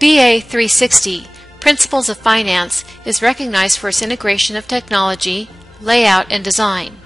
BA 360 Principles of Finance is recognized for its integration of technology, layout, and design.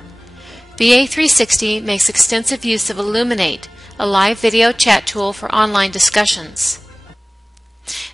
BA 360 makes extensive use of Elluminate, a live video chat tool for online discussions.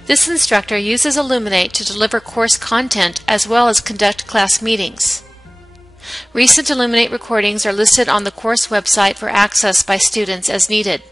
This instructor uses Elluminate to deliver course content as well as conduct class meetings. Recent Elluminate recordings are listed on the course website for access by students as needed.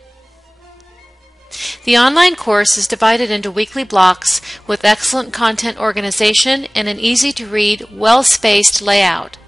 The online course is divided into weekly blocks with excellent content organization and an easy-to-read, well-spaced layout.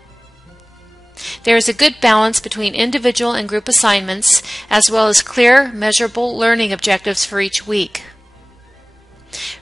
There is a good balance between individual and group assignments, as well as clear, measurable learning objectives for each week.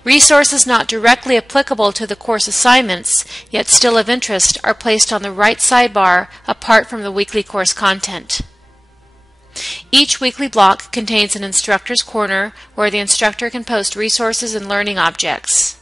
Resources not directly applicable to the course assignments, yet still of interest, are placed on the right sidebar apart from the weekly course content. Each weekly block contains an instructor's corner where the instructor can post resources and learning objects.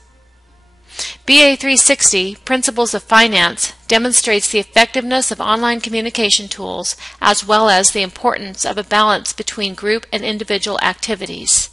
BA 360, Principles of Finance, demonstrates the effectiveness of online communication tools as well as the importance of a balance between group and individual activities.